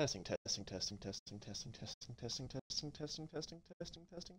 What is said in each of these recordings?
Testing, testing, testing, testing, testing, testing, testing, testing, testing, testing, testing, testing. Testing.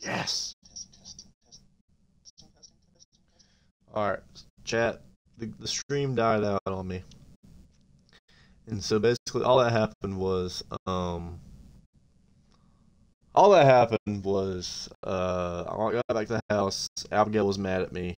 Yes. All right, chat. The the stream died out on me, and so basically all that happened was um. All that happened was uh, I got back to the house. Abigail was mad at me,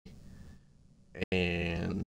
and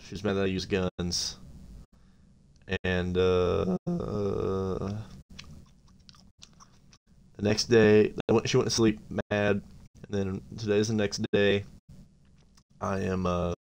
she was mad that I used guns and uh, uh, the next day went, she went to sleep mad. And then today's the next day. I am uh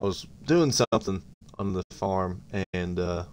i was doing something on the farm and uh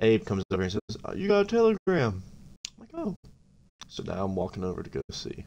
abe comes over and says oh, you got a telegram? I'm like oh. So now i'm walking over to go see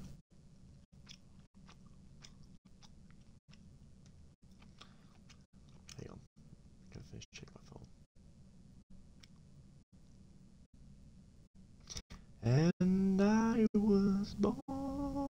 And I was born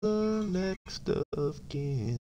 the next of kin.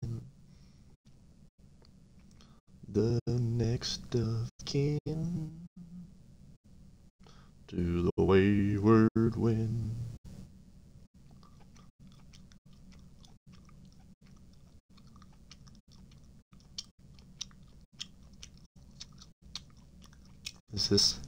The next of kin to the wayward wind. Is this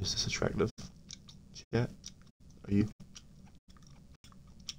is this attractive? Chat? Are you?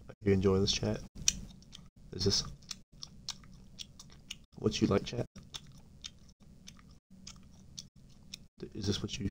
Are you enjoying this chat? Is this what you like, chat? Is this what you?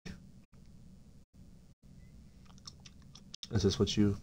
Is this what you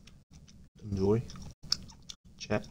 enjoy? Chat?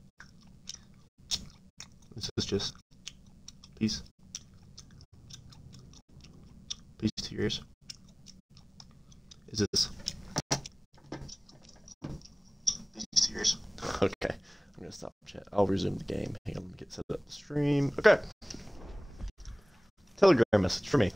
Is this just peace? Peace to your ears? Is this? Serious? Okay. I'm gonna stop chat. I'll resume the game. Hang on, let me get set up the stream. Okay. Telegram message for me.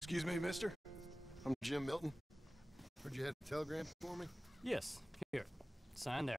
Excuse me, mister. I'm Jim Milton. Heard you had a telegram for me? Yes. Here. Sign there.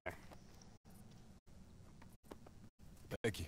Thank you.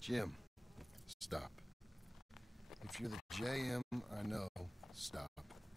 Jim, stop. If you're the JM I know, stop.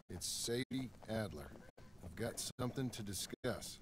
It's Sadie Adler. I've got something to discuss.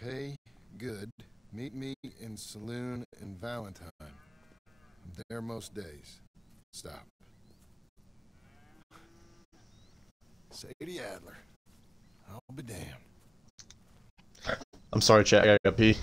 Pay good. Meet me in saloon in Valentine. I'm there most days. Stop. Sadie Adler. I'll be damned. I'm sorry, chat. I gotta pee.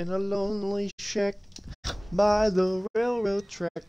In a lonely shack by the railroad track.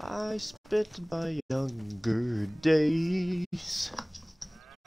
I spent my younger days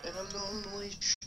in a lonely shack.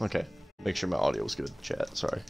Okay, make sure my audio was good. Chat, sorry.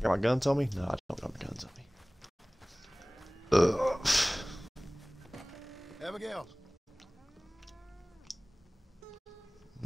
Got my gun on me? No, I don't got my guns on me. Ugh. Abigail.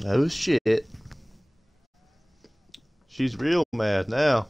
No shit. She's real mad now.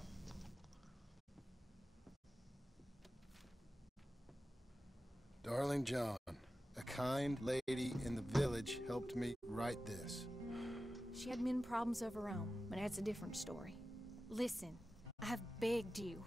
Darling John, a kind lady in the village helped me write this. She had men problems of her own, but that's a different story. Listen, I have begged you,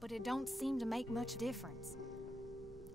but it don't seem to make much difference.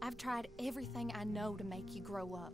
I've tried everything I know to make you grow up.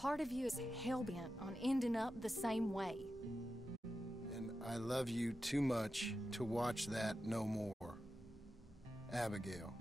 Part of you is hell-bent on ending up the same way. And I love you too much to watch that no more. Abigail.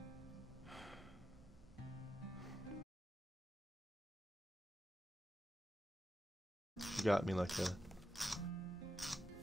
You got me like a.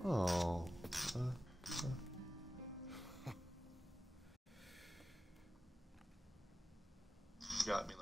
Oh. Uh, uh. You got me like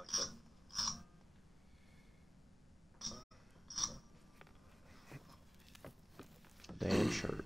Damn shirt.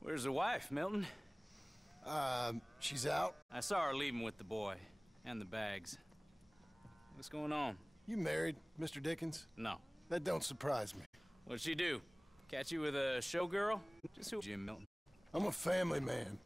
Where's the wife, Milton? Um, she's out. I saw her leaving with the boy and the bags. What's going on? You married, Mr. Dickens? No. That don't surprise me. What'd she do? Catch you with a showgirl? Just who, Jim Milton? I'm a family man.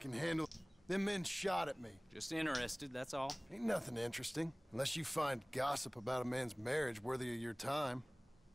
Can handle. Them men shot at me. Just interested, that's all. Ain't nothing interesting. Unless you find gossip about a man's marriage worthy of your time.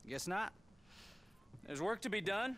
Guess not. There's work to be done.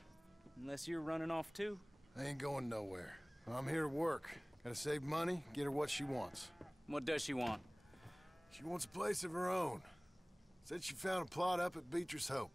Unless you're running off too. I ain't going nowhere. I'm here to work. Gotta save money, get her what she wants. What does she want? She wants a place of her own. Said she found a plot up at Beecher's Hope.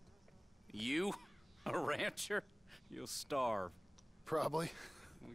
You? A rancher? You'll starve. Probably.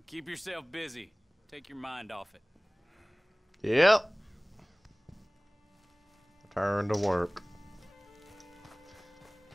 Keep yourself busy. Take your mind off it. Yep. Turn to work.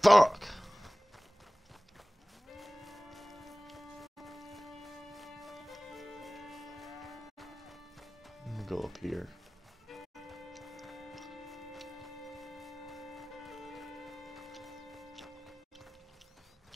Fuck. Go up here.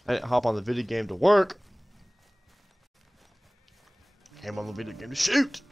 I didn't hop on the video game to work. Came on the video game to shoot.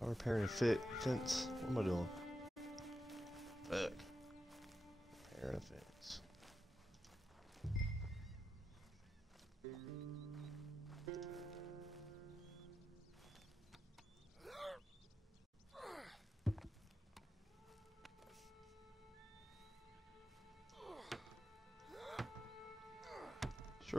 I'm repairing a fit fence. What am I doing? Fuck. Repairing a fence.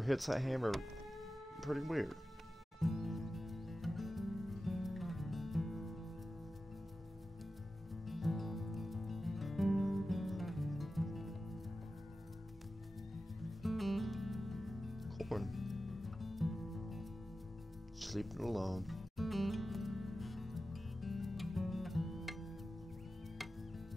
Hits that hammer pretty weird.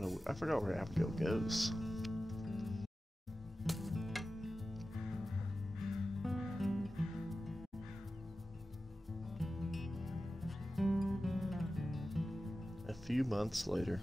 Don't know. I forgot where Abigail goes. A few months later.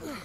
Well,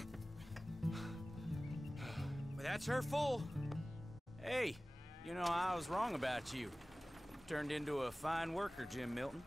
that's her full. Hey, you know, I was wrong about you. Turned into a fine worker, Jim Milton.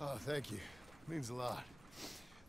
Oh, thank you. Means a lot.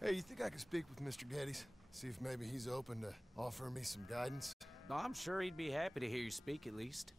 Hey, you think I could speak with Mr. Geddes? See if maybe he's open to offering me some guidance? No, I'm sure he'd be happy to hear you speak at least.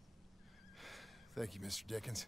Thank you, Mr. Dickens.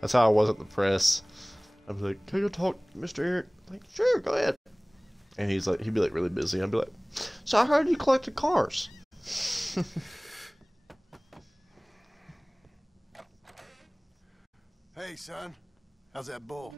That's how I was at the press. I'd be like, "Can I go talk to Mr. Eric?" like, sure, go ahead. And he's like, he'd be like really busy. I'd be like, "So I heard you collected cars." Hey, son. How's that bull?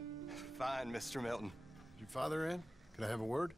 Fine, Mr. Milton. Your father in? Can I have a word?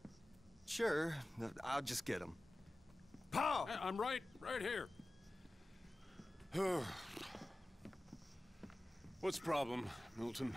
Sure, I'll just get him. Paul! I'm right, right here. What's the problem, Milton?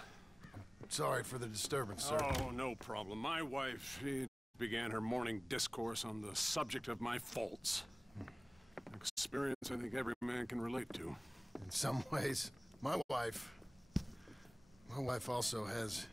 Sorry for the disturbance, sir. Oh, no problem. My wife she began her morning discourse on the subject of my faults. Experience I think every man can relate to. In some ways, my wife My wife also has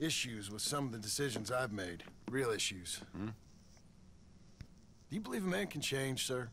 issues with some of the decisions I've made. Real issues. Hmm? Do you believe a man can change, sir?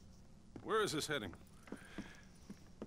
Where is this heading?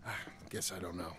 I guess I don't know.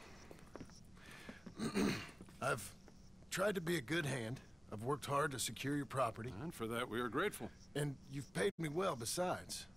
I've tried to be a good hand. I've worked hard to secure your property, And for that, we are grateful. and you've paid me well besides.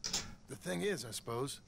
The thing is, I suppose,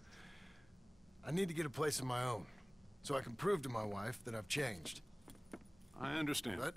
I need to get a place of my own, so I can prove to my wife that I've changed. I understand. But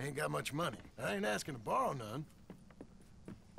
I ain't got much money. I ain't asking to borrow none.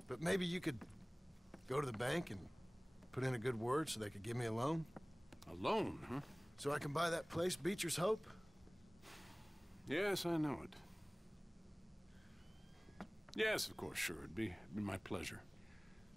But maybe you could go to the bank and put in a good word so they could give me a loan? A loan, huh? So I can buy that place, Beecher's Hope? Yes, I know it. Yes, of course, sure. It'd be, it'd be my pleasure.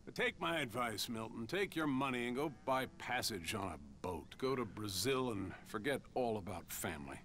But take my advice, Milton. Take your money and go buy passage on a boat. Go to Brazil and forget all about family.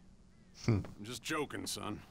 Hmm. I'm just joking, son.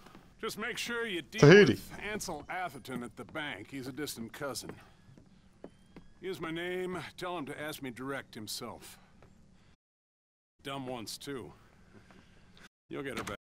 Just make sure you deal Tahiti. with Ansel Atherton at the bank. He's a distant cousin. Here's my name. Tell him to ask me direct himself. Dumb once, too. You'll get her back.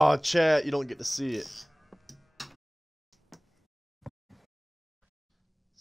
Ah, oh, chat, you don't get to see it.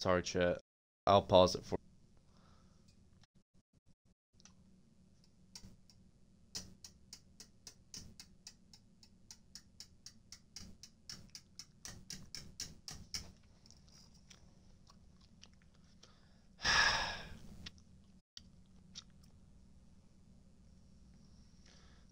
Sorry, chat. I'll pause it for.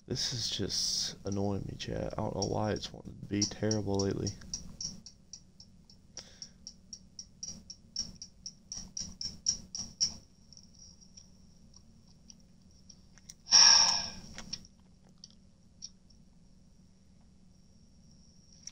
This is just annoying me, chat. I don't know why it's wanting to be terrible lately.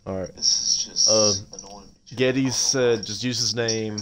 Alright. This is just Uh, annoying. Geddes said just use his name.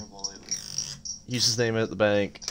Use his name at the bank.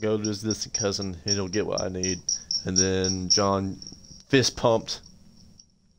Go to his distant cousin. and He'll get what I need. And then John fist pumped.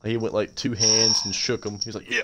He went like two hands and shook him. He was like, "Yeah."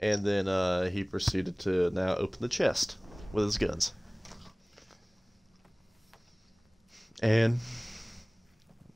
And then uh, he proceeded to now open the chest with his guns. And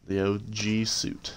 the OG suit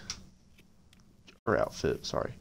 or outfit. Sorry.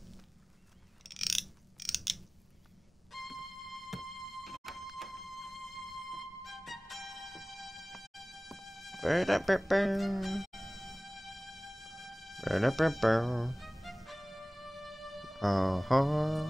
Uh-huh.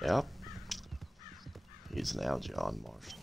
Yep. He's now John Marston.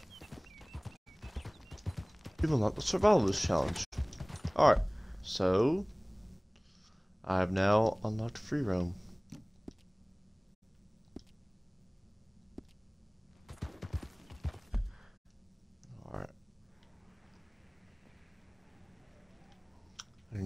You've unlocked the survivalist challenge. Alright, so I have now unlocked free roam.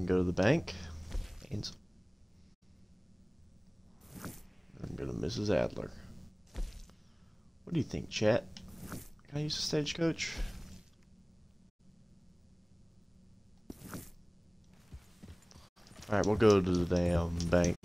Can go to the bank and I can go to Mrs. Adler. What do you think, chat? Can I use the stagecoach? Alright, we'll go to the damn bank.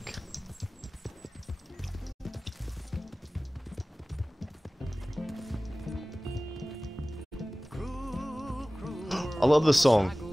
I love this song.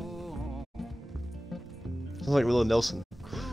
Sounds like Willie Nelson.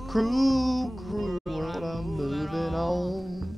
Cruel, cruel world, I'm moving on.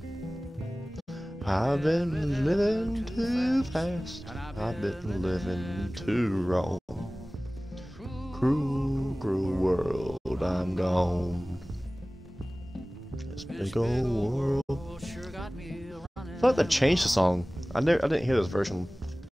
I've been living too fast. I've been living too wrong. Cruel, cruel world, I'm gone. This big old world. I like they changed the song. I never, I didn't hear this version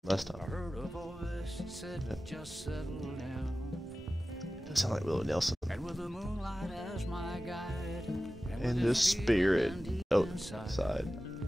last time. heard a voice said, just settle down. It does sound like Willie Nelson. And with the moonlight as my guide, and And the spirit deep oh.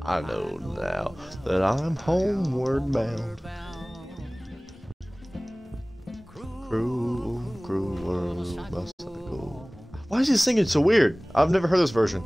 I know now that I'm homeward bound. Cruel, cruel world must I go. Why is he singing so weird? I've never heard this version.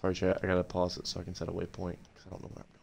Sorry, chat. I gotta pause it so I can set a waypoint because I don't know where I'm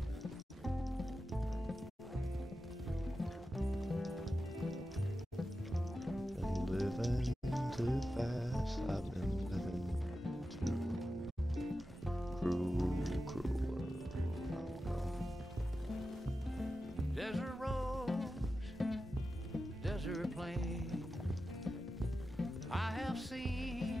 seen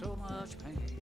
so much pain.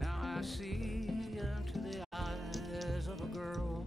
Now I see into the eyes of a girl.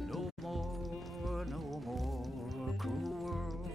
No more, no more cruel world.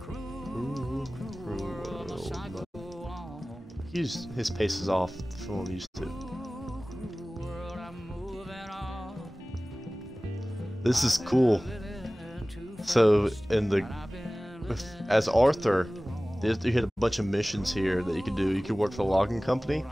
Cruel, cruel world must I go on. He's his pace is off from what I'm used to. Cruel, cruel world, I'm on. This is cool. So in the as Arthur, you had a bunch of missions here that you could do. You could work for the logging company,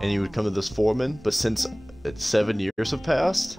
and you would come to this foreman. But since seven years have passed,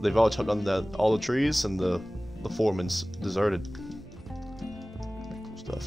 they've all chopped down the, all the trees, and the the foreman's deserted. Cool stuff.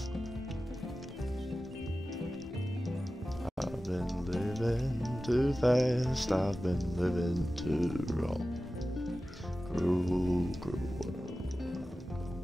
I've been living too fast. I've been living too wrong.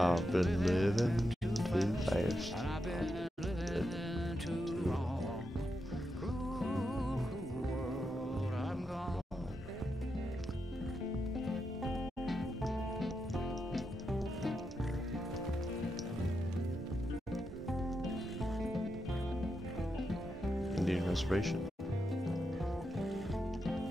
I've been living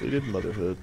completed motherhood.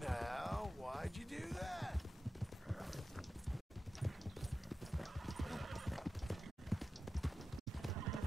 Now, why'd you do that?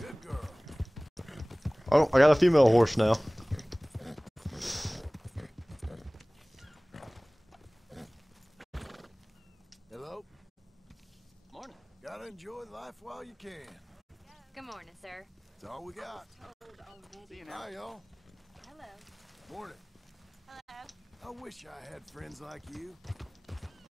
Good girl. Oh, I got a female horse now. Hello? Morning. Gotta enjoy life while you can. Good morning, sir. That's all we got. See you now. Hi, y'all. Hello. Morning. Hello. I wish I had friends like you.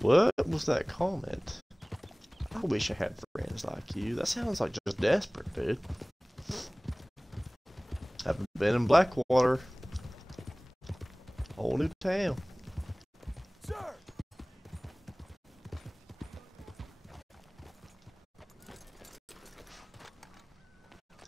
What was that comment? I wish I had friends like you. That sounds like just desperate, dude. Haven't been in Blackwater. Whole new town. Sir!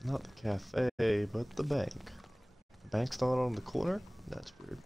Not the cafe, but the bank. The bank's not on the corner? That's weird.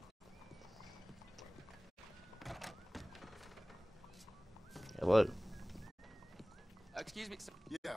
Hello. Excuse me, sir. Yeah.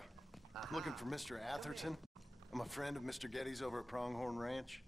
I'm looking for Mr. Atherton? I'm a friend of Mr. Geddes' over at Pronghorn Ranch.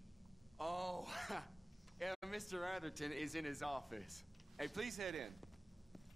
Oh, yeah, Mr. Atherton is in his office. Hey, please head in.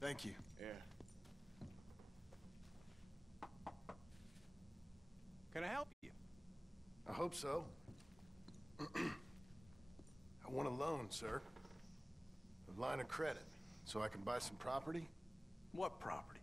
Thank you. Yeah. Can I help you? I hope so. I want a loan, sir. A line of credit, so I can buy some property. What property?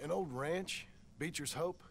An old ranch, Beecher's Hope.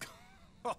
Oh,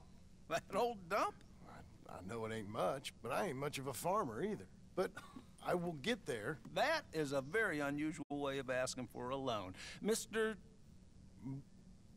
that old dump? I, I know it ain't much, but I ain't much of a farmer either. But I will get there. That is a very unusual way of asking for a loan. Mr.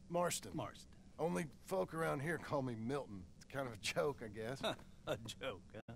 Marston. Marston. Only folk around here call me Milton. It's kind of a joke, I guess. a joke, huh?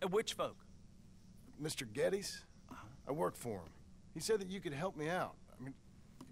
And which folk? Mr. Geddes? Uh-huh. I work for him. He said that you could help me out.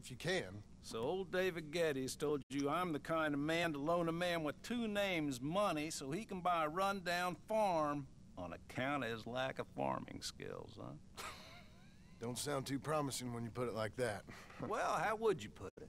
If you can. So old David Geddes told you I'm the kind of man to loan a man with two names money so he can buy a rundown farm on account of his lack of farming skills, huh? Don't sound too promising when you put it like that. well, how would you put it?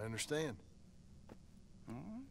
I understand. All right.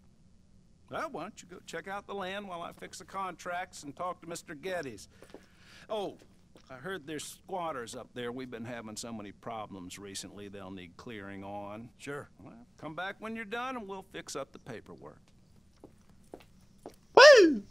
Well, why don't you go check out the land while I fix the contracts and talk to Mr. Geddes. Oh, I heard there's squatters up there. We've been having so many problems recently, they'll need clearing on. Sure. Well, come back when you're done and we'll fix up the paperwork. Woo!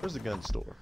Where's the gun store?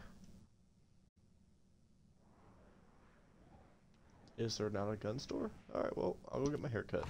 Is there not a gun store? Alright, well, I'll go get my hair cut.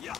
Yeah.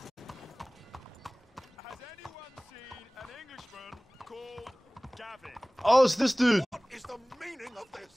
Has anyone seen an Englishman called Gavin? Oh, it's this dude! What is the meaning of this?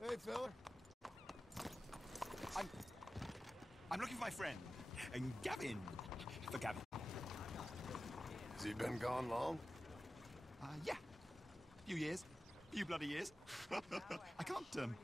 Hey, fella. I'm, I'm looking for my friend, and Gavin. For Gavin. Has he been gone long? Uh, yeah. Few years. Few bloody years. I can't, um,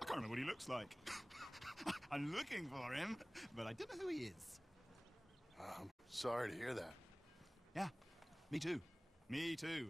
I can't remember what he looks like. I'm looking for him, but I don't know who he is. I'm sorry to hear that. Yeah, me too. Me too.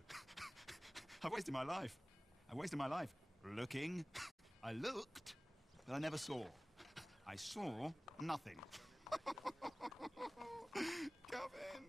I've wasted my life. I've wasted my life looking. I looked, but I never saw. I saw nothing. Gavin!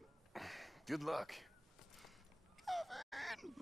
Good luck.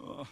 Oh,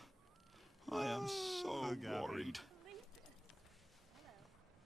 I am so worried.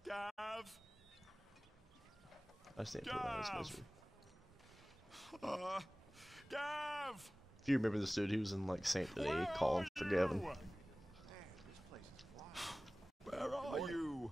Gav! I stand for that as misery. Uh, Gav! If you remember this dude, he was in like Saint Denis calling for Gavin. Where are you?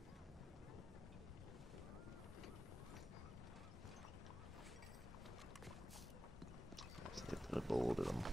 They put a bullet in him.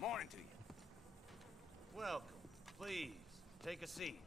Morning to you. Welcome. Please, take a seat.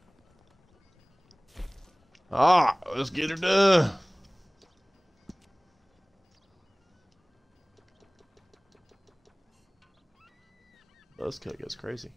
Ah, let's get her done. Buzzcut goes crazy.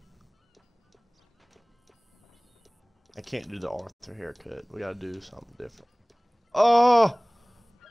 I can't do the Arthur haircut. We gotta do something different. Oh!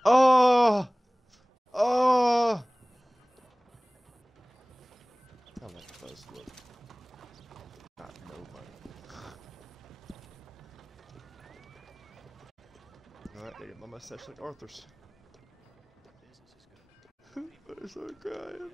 Oh! Oh! How that buzz look? Not nobody. Alright, I get my mustache like Arthur's. Crying.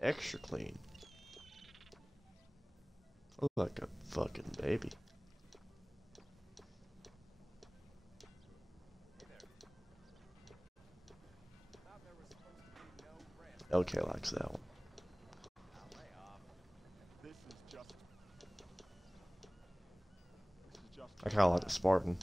Extra clean. Look like a fucking baby. LK likes that one. I kinda like the Spartan.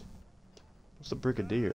What's the Brigadier?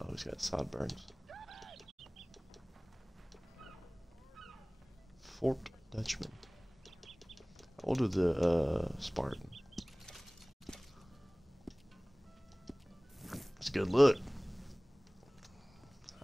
Oh, he's got sideburns. Fort Dutchman. I'll do the uh, Spartan. It's a good look.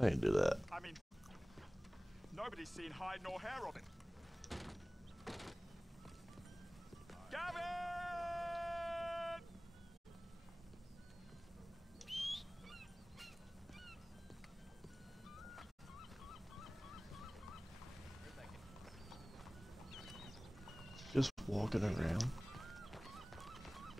I didn't do that. I mean, nobody's seen hide nor hair of it.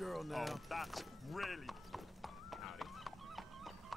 Girl now. Oh, that's really. Howdy.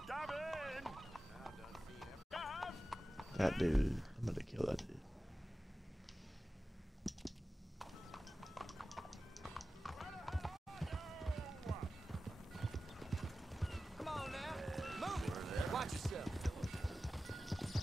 Gavin! That dude. I'm gonna kill that dude.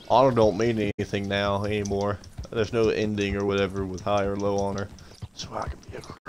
Honor don't mean anything now anymore. There's no ending or whatever with high or low honor. So I can be a criminal. I can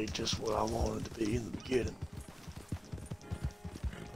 be just what I wanted to be in the beginning.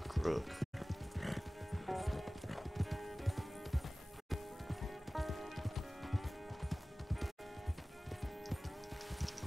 A crook.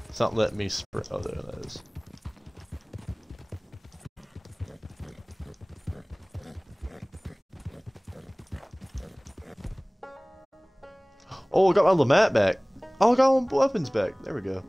It's not letting me spread. Oh, there that is. Oh, I got my LeMat back. Oh, I got my weapons back. There we go.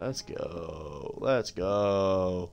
Let's go. Let's go.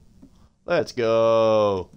Let's go.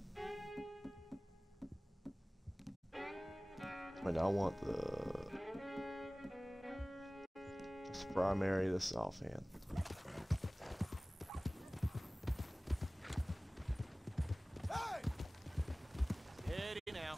Wait, I want the primary. This is offhand. Steady now.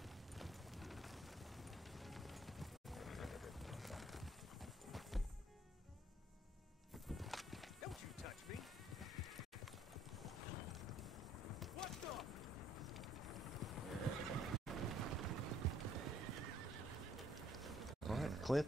Don't you touch me. What the?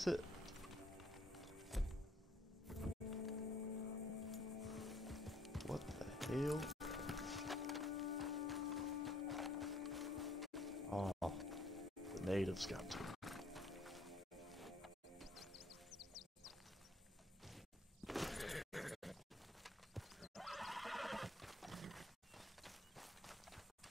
Cleanse it. What the hell? Oh, the natives got to.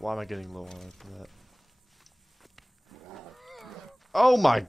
Why am I getting low on it for that? Oh my!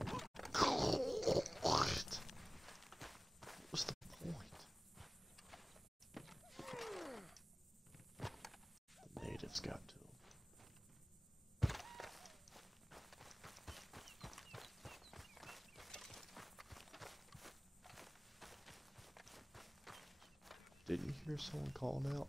What? What's the point? The natives got to him. Didn't you hear someone calling out?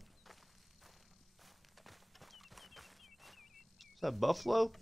Is that Buffalo?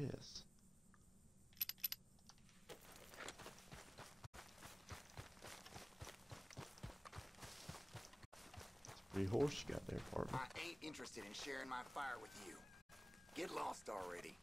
It is. It's a pretty horse you got there, partner. I ain't interested in sharing my fire with you. Get lost already.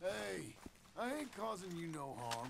Hey, I ain't causing you no harm.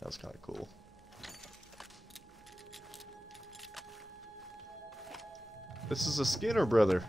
That was kind of cool. This is a Skinner brother.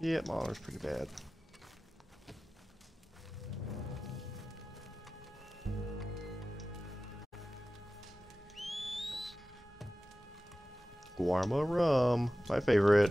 Yeah, my honor's pretty bad. Guarma rum, my favorite.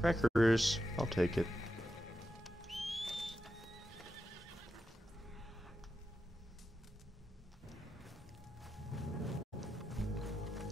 Crackers, I'll take it.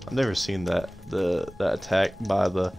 I've never seen that the that attack by the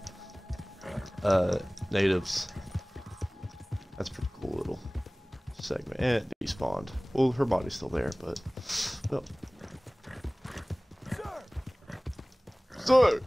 uh, natives. That's pretty cool little segment. And it despawned. Well, her body's still there, but well. Sir.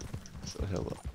So hell up,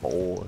boy.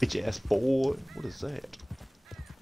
Bitch ass boy. What is that?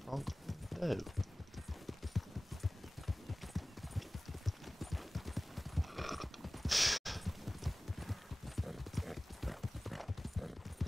Oh no.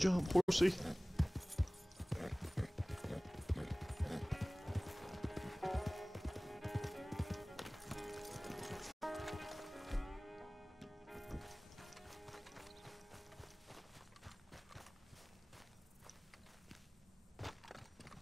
Jump, horsey.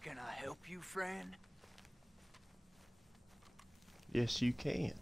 Can I help you, friend? Yes, you can.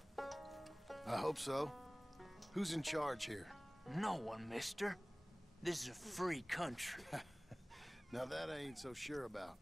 I hope so. Who's in charge here? No one, mister. This is a free country. Now that I ain't so sure about.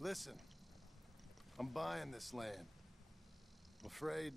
Listen, I'm buying this land. I'm afraid...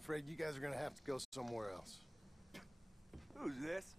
Afraid you guys are gonna have to go somewhere else. Who's this?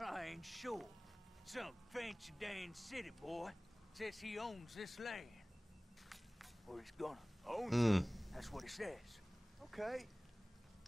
I ain't sure. Some fancy Dan city boy says he owns this land. Or he's gonna. Owns Hmm. it? That's what he says. Okay.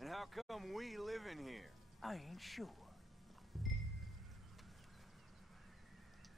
And how come we live in here? I ain't sure.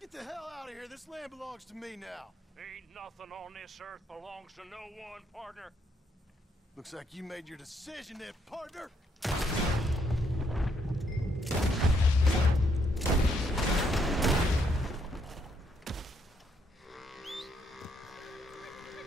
Get the hell out of here. This land belongs to me now. Ain't nothing on this earth belongs to no one, partner. Looks like you made your decision then, partner.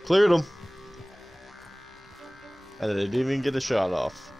Cleared him. And they didn't even get a shot off.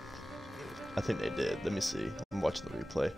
I think they did. Let me see. I'm watching the replay.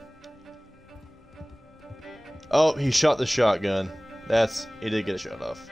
Oh, he shot the shotgun. That's he did get a shot off.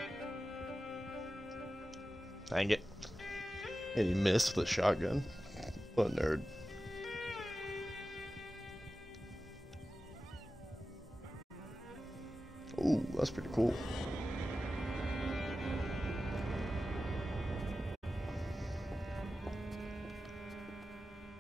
Dang it. And he missed with a shotgun. What a nerd. Ooh, that's pretty cool.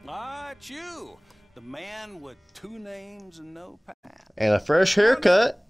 Ah, you. The man with two names and no past. And a fresh haircut.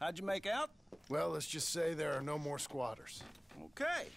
How'd you make out? Well, let's just say there are no more squatters. Okay.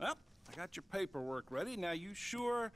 Well, I got your paperwork ready. Now, you sure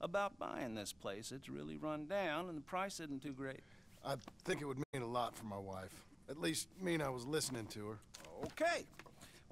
about buying this place? It's really run down, and the price isn't too great. I think it would mean a lot for my wife. At least mean I was listening to her. Okay.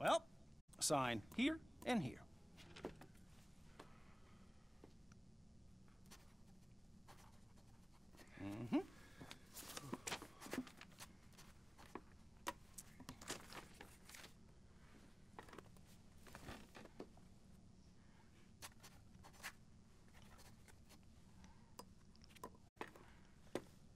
Well, sign here and here.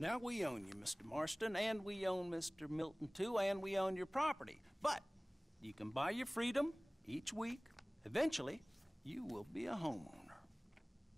Now we own you, Mr. Marston, and we own Mr. Milton too, and we own your property. But you can buy your freedom each week. Eventually, you will be a homeowner.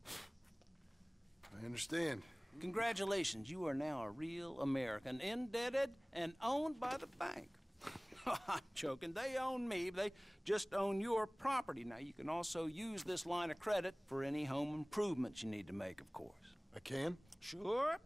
I understand. Congratulations, you are now a real American, indebted and owned by the bank. I'm joking. They own me. They just own your property. Now, you can also use this line of credit for any home improvements you need to make, of course. I can? Sure.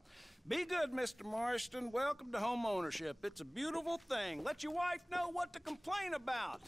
Be good, Mr. Marston. Welcome to home ownership. It's a beautiful thing. Let your wife know what to complain about.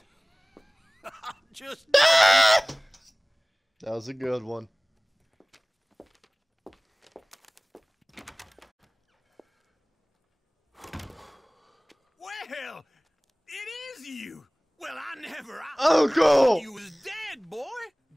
Just. That was a good one. Well, it is you. Well, I never. I, Uncle! I you was dead, boy.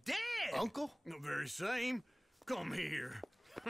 Dead. Uncle? The very same. Come here.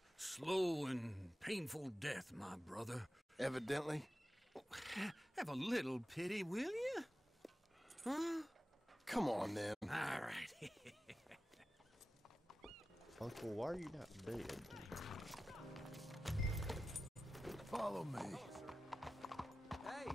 slow and painful death, my brother. Evidently. Have a little pity, will you? Huh? Come on, then. All right. Uncle, why are you not dead? Follow me. Hey.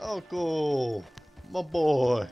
Uncle, my boy.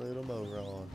My little moron.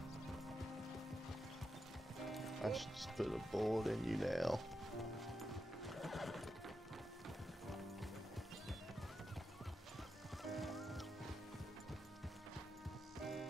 I should just put a bullet in you now.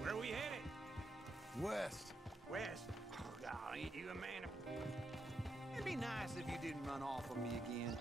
Where are we headed? West. West. Oh, God, ain't you a man of... It'd be nice if you didn't run off on me again.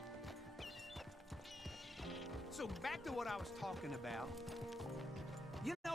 So back to what I was talking about.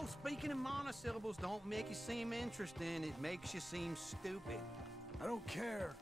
Speaking in monosyllables don't make you seem interesting. It makes you seem stupid. I don't care.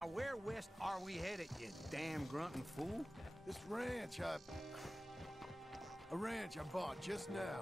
Now, where west are we headed, you damn grunting fool? This ranch I... A ranch I bought just now.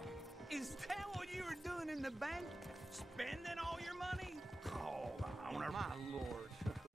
Is that what you were doing in the bank? Spending all your money? Oh, honor, my lord.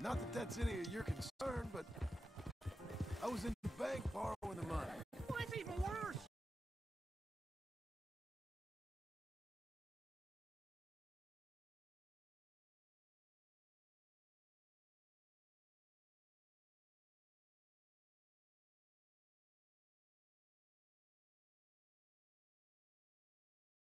Not that that's any of your concern, but... I was in the bank borrowing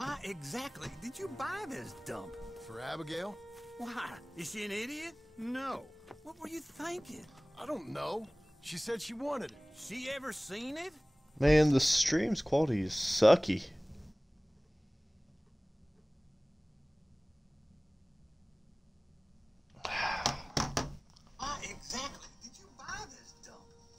Why exactly did you buy this dump? For Abigail? Why? Is she an idiot? No. What were you thinking? I don't know. She said she wanted it. She ever seen it? Man, the stream's quality is sucky.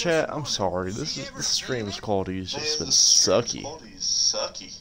Chat, I'm sorry. This is the stream's quality has just been sucky. sucky.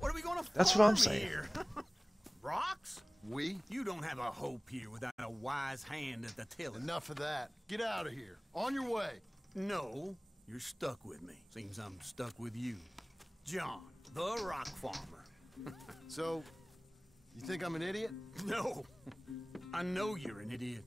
What are we gonna That's what I'm saying. here? Rocks? We? You don't have a hope here without a wise hand at the tiller. Enough of that. Get out of here. On your way. No, you're stuck with me. Seems I'm stuck with you. John, the rock farmer. So, you think I'm an idiot? No, I know you're an idiot.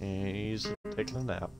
And he's taking a nap.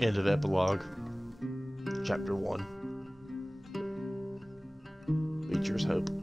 End of epilogue. Chapter 1. Beecher's Hope.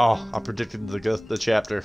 Oh, I predicted the the chapter.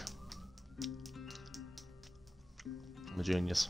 I'm a genius.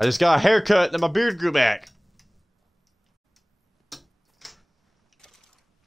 I just got a haircut and my beard grew back.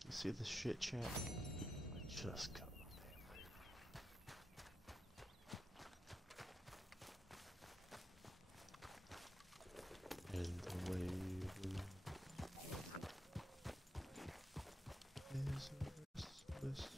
You see this shit, chat? I just cut my damn beard. And the way is this-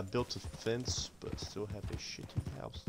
I built a fence, but still have a shitty house.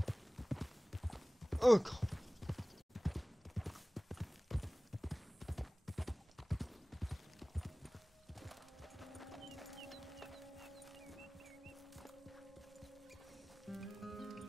Ugh.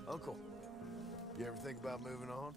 Uncle, you ever think about moving on?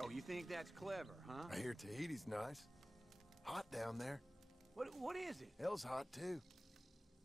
Oh, you think that's clever, huh? I hear Tahiti's nice. Hot down there. What, what is it? Hell's hot too.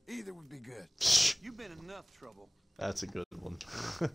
Either would be good. You've been enough trouble. That's a good one.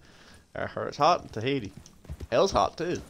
Heard it's hot in Tahiti. Hell's hot too.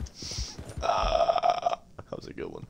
Ah, that was a good one.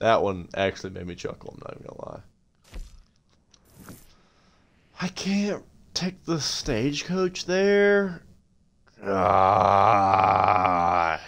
That one actually made me chuckle, I'm not even gonna lie. I can't take the stagecoach there. God.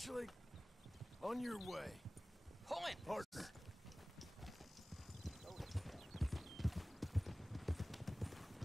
Actually, on your way. Point! Partner.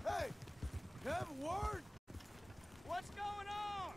Hey! You have a word? What's going on?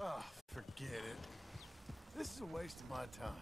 Oh, forget it. This is a waste of my time.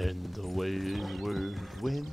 And the wayward wind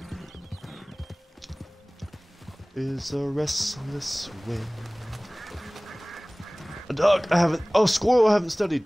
is a restless wind. A dog, I haven't. Oh, squirrel, I haven't studied.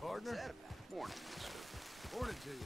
Partner? Morning. Morning to you.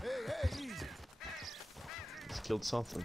Hey, hey, easy. He's killed something.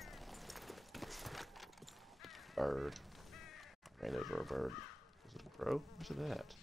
Bird. Ran over a bird. Was it a crow? Where's it at?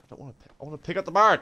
I don't want to. I want to pick up the bird.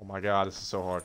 Oh my god, this is so hard.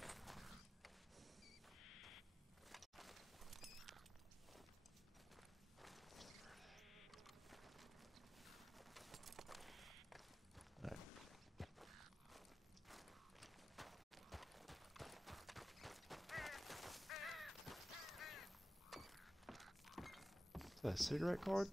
Is that a cigarette card?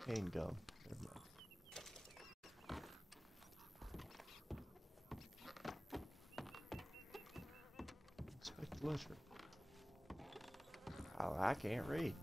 Cocaine gum. Never mind. Inspect ledger. Oh, I can't read.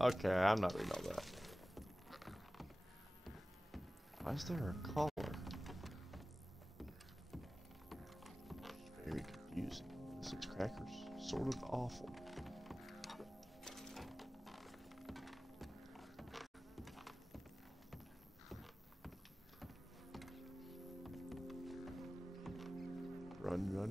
Okay, I'm not reading all that. Why is there a collar? Very confusing. This is crackers. Sort of awful.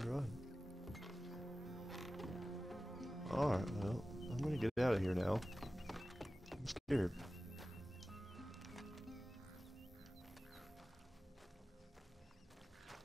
Run. Alright, well, I'm gonna get out of here now. I'm scared.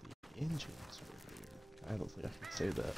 The engines were here. I don't think I can say that.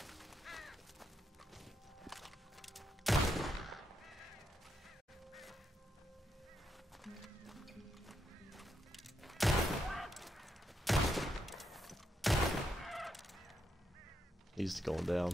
He's going down.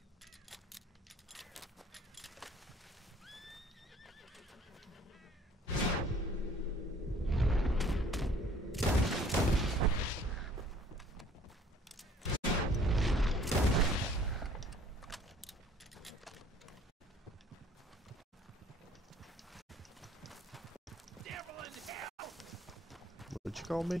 What'd you call me?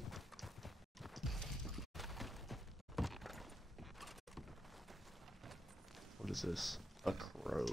Is this? A crow.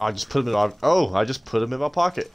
I just put them in oh, I just put him in my pocket.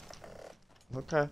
Okay.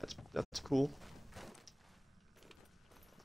That's that's cool.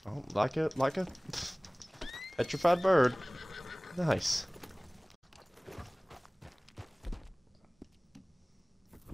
Oh, like a like a petrified bird. Nice.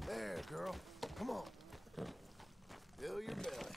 There, girl. Come on. Fill your belly.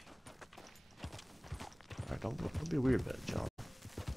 Alright, don't, don't be weird about it, John.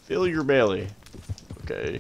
Fill your belly. Okay.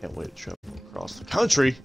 Can't wait to travel across the country.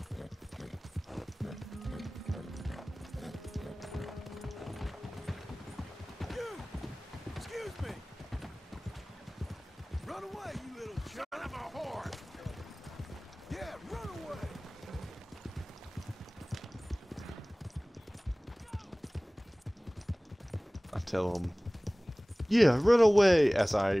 Yeah, run away, as I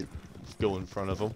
go in front of him.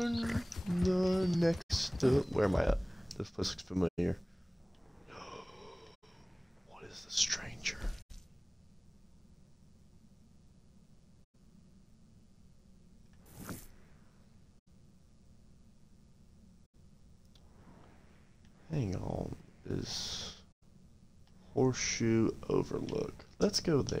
There.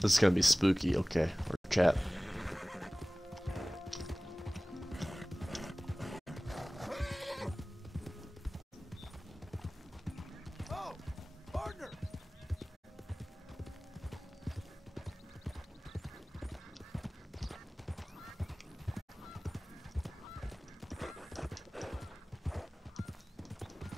This is gonna be spooky, okay. Or chat.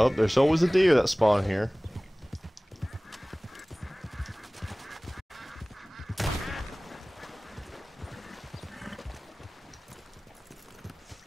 Oh, there's always a deer that spawn here.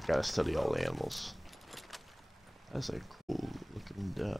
Gotta study all the animals. That's a cool looking duck.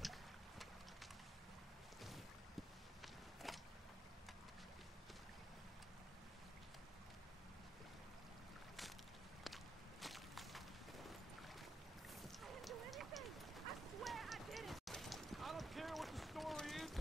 I don't care what the story is.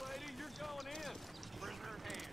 Lady, you're going in. Prisoner hand.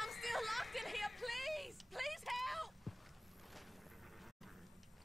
I'm still locked in here, please! Please help!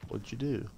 What'd you do?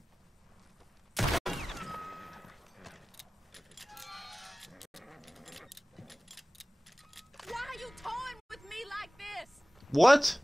Why are you toying with me like this? What?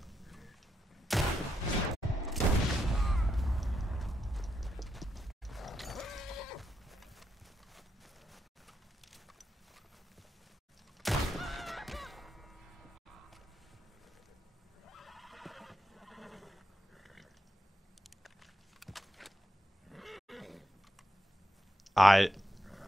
I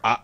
I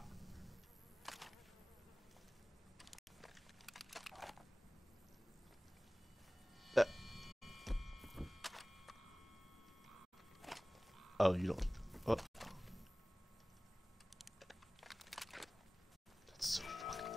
That- Oh, you don't. Oh. That's so fucking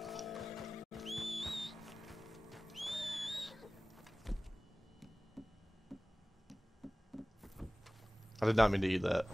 I did not mean to eat that.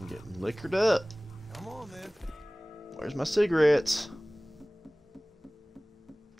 I'm getting liquored up. Come on, then. Where's my cigarettes?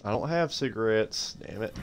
I don't have cigarettes. Damn it.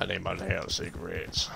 I cigarettes.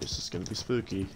This is gonna be spooky.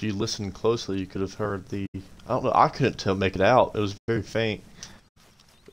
if you listened closely, you could have heard the. I don't know. I couldn't tell, make it out. It was very faint.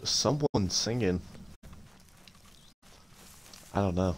Someone singing. I don't know.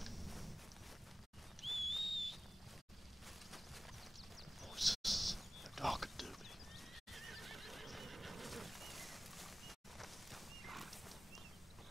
Voices. Talking to me.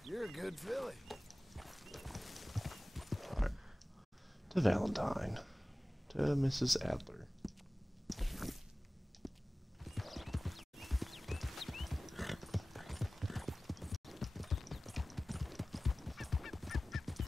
You're a good filly. All right. To Valentine. To Mrs. Adler.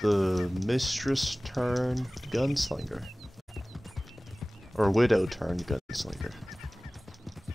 The mistress turned gunslinger. Or widow turned gunslinger.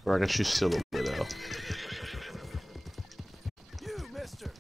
Or I guess she's still a widow. You, mister!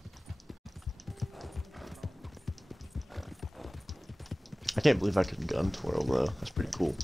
I can't believe I can gun twirl though. That's pretty cool.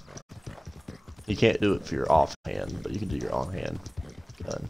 You can't do it for your offhand, but you can do your on-hand gun.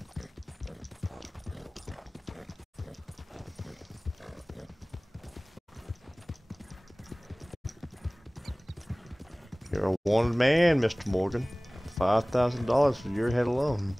You're a wanted man, Mr. Morgan. Five thousand dollars for your head alone.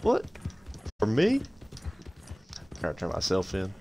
What? For me? Trying to turn myself in.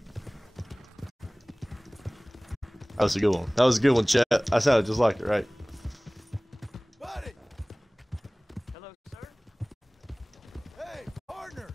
That was a good one. That was a good one, chat. I sounded just like it, right? Buddy! Hello, sir. Hey, partner!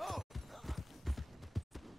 Oh!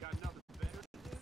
Got nothing better to do?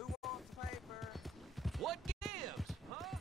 Who wants paper? What gives, huh?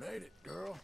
Made it, girl.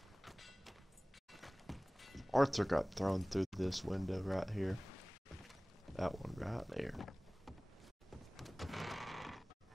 Arthur got thrown through this window right here. That one right there.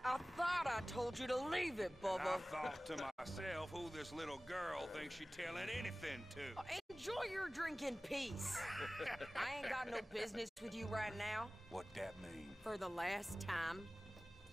I thought I told you to leave it, Bubba. I thought to myself who this little girl thinks she telling anything to. Oh, enjoy your drink in peace. I ain't got no business with you right now. What that mean? For the last time,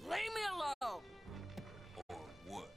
leave me alone. Or what?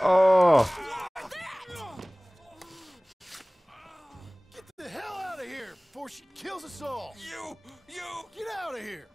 Oh! Out of here before she kills us all! You! You! Get out of here!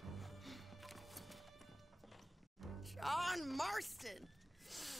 John Marston.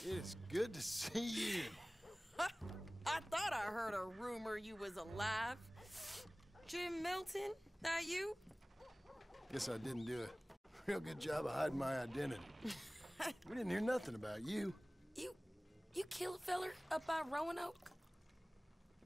It is good to see you. I thought I heard a rumor you was alive. Jim Milton, that you? Guess I didn't do a real good job of hiding my identity. we didn't hear nothing about you. You, you kill a feller up by Roanoke?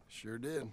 Sure did.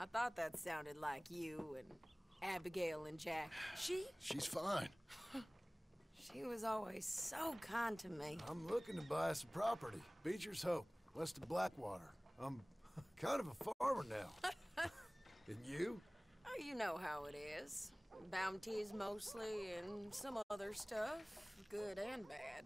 I thought that sounded like you and Abigail and Jack. She, She's fine. she was always so kind to me. I'm looking to buy some property. Beecher's Hope, west of Blackwater. I'm kind of a farmer now. and you? Oh, you know how it is. Bounties mostly, and some other stuff, good and bad.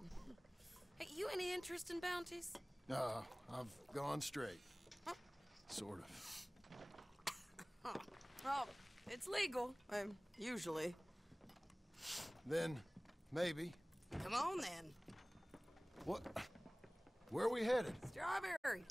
Hey, you any interest in bounties? Uh, I've gone straight. Sort of. Huh. Well, it's legal, um, usually. Then, maybe. Come on then. What? Where are we headed? Strawberry.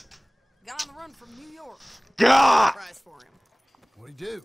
Guy on the run from New York. God! Price for him. What'd he do?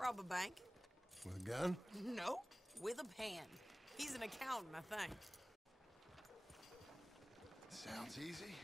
Rob a bank? With a gun? No, with a pen. He's an accountant, I think. Sounds easy.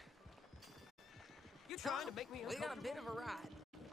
You're trying to make me We got a bit of a ride.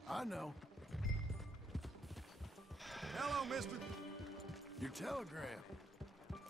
I know. Hello, mister. Your telegram.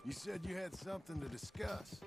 You said you had something to discuss.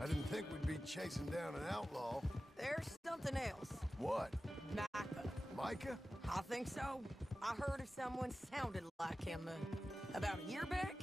I didn't think we'd be chasing down an outlaw. There's something else. What? Micah. Micah? I think so. I heard of someone sounded like him uh, about a year back.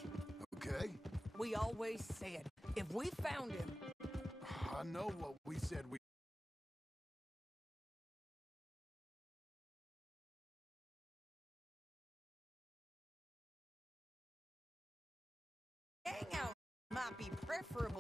Okay. We always said if we found him, I know what we said we.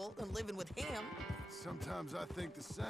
Preferable than living with him. Sometimes I think the same.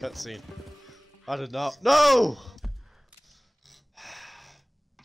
Cutscene. I did not. No!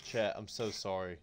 Chat, I'm so sorry.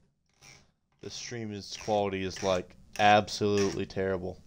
The stream's quality is like absolutely terrible.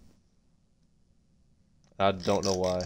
I don't know why.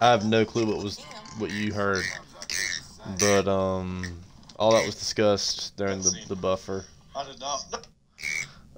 I have no clue what was what you heard, but um, all that was discussed during the the buffer I did not.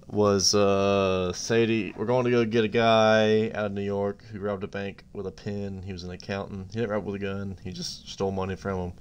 was uh Sadie. We're going to go get a guy out of New York who robbed a bank with a pen. He was an accountant. He didn't rob with a gun. He just stole money from him.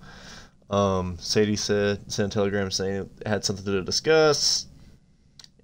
Um, Sadie said sent a telegram saying it had something to discuss,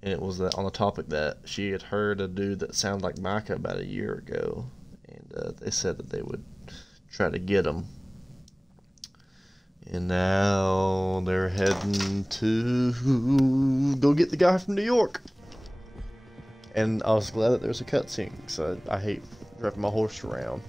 and it was that on the topic that she had heard a dude that sounded like Micah about a year ago, and uh, they said that they would try to get him. And now they're heading to go get the guy from New York. And I was glad that there was a cutscene, because I, I hate driving my horse around.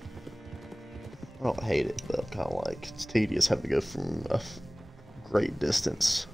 I don't hate it, but I'm kind of like, it's tedious having to go from a great distance.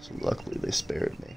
So luckily they spared me.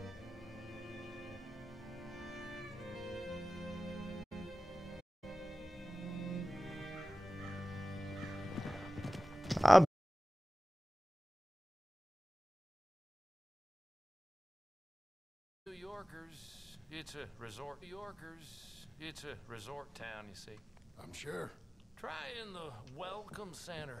It's a resort. New Yorkers, it's a resort town, you see. I'm sure. Try in the Welcome Center.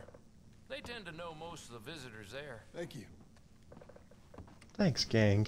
They tend to know most of the visitors there. Thank you. Thanks, gang.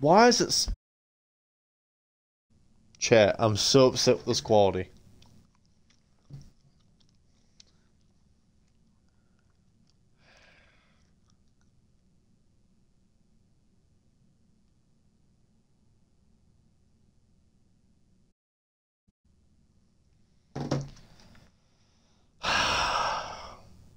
Why is it... s- Chat, I'm so upset with this quality.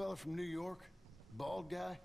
Fella from New York? Bald guy?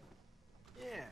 Yeah.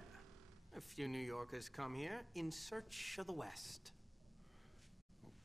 A few New Yorkers come here in search of the West.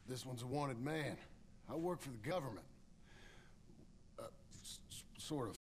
This one's a wanted man. I work for the government. Uh, sort of.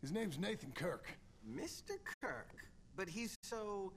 His name's Nathan Kirk. Mr. Kirk, but he's so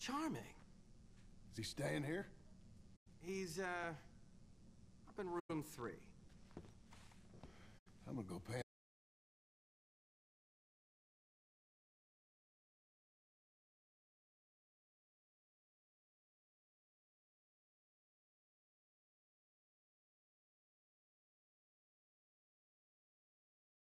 charming. Is he staying here? He's, uh, up in room three. I'm gonna go pay.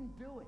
Didn't do it.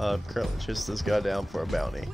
Uh, currently chase this guy down for a bounty.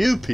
What,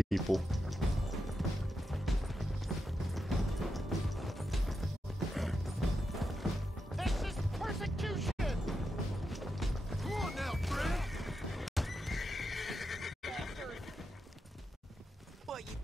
you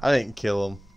I didn't kill him.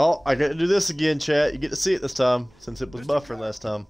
Oh, I get to do this again, chat. You get to see it this time, since it was buffering last time.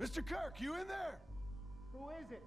Mr. Kirk, you in there? Who is it?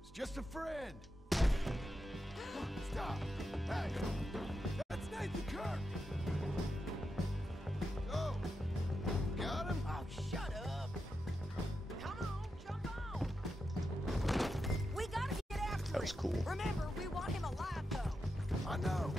It's just a friend. Stop. Hey, that's Nathan Kirk. Oh, got him? Oh, shut up. Come on, jump on. We gotta get after That was cool. Remember, we want him alive, though. I know.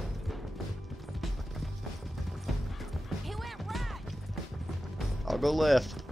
Go left.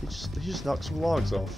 He just he just knocked some logs off.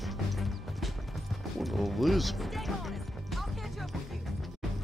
What a loser. Stay on. I'll catch up with you.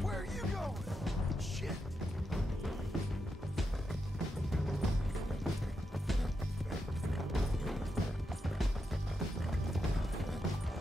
Where are you going? Shit.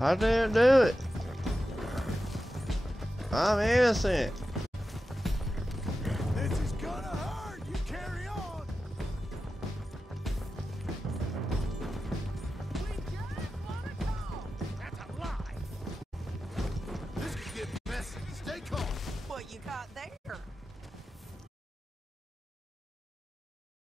I didn't do it. I'm innocent.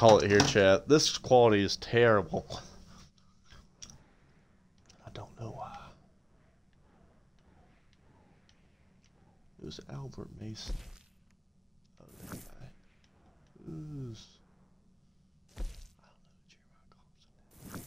Call it here, chat. This quality is terrible. I don't know why. It was Albert Mason. Oh, that guy. Who's... I don't know.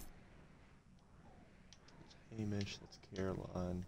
That's Hamish, that's Caroline.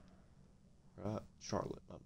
Right, Charlotte, my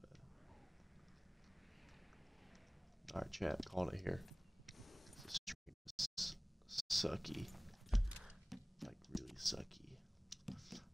bad. Alright, chat, call it here. Sucky. Like, really sucky.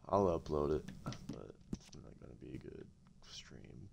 I'll upload it, but it's not gonna be a good stream.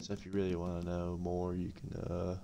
So if you really want to know more, you can, uh,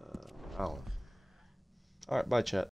uh, I don't know. Alright, bye chat.